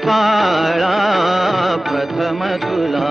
कृपाळा प्रथम तुला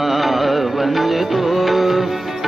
वंदतो.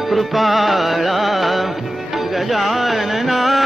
कृपाळा गजानना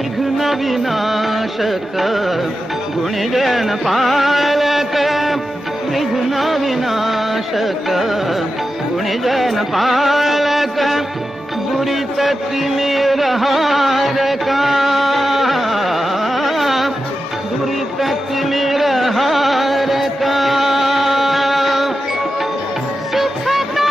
विघ्न विनाशक गुणिजन पालक विघ्न विनाशक गुणिजन पालक गुरित त्रिमेरहारका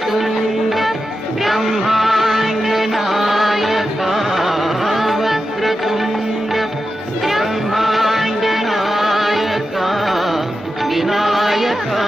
तुंग ब्रह्मांड नायका वक्रतुंड ब्रह्मांड नायका विनायका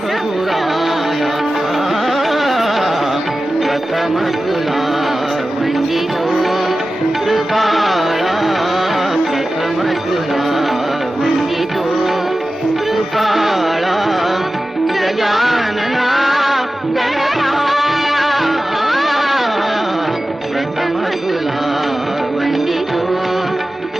प्रभुरायका प्रथम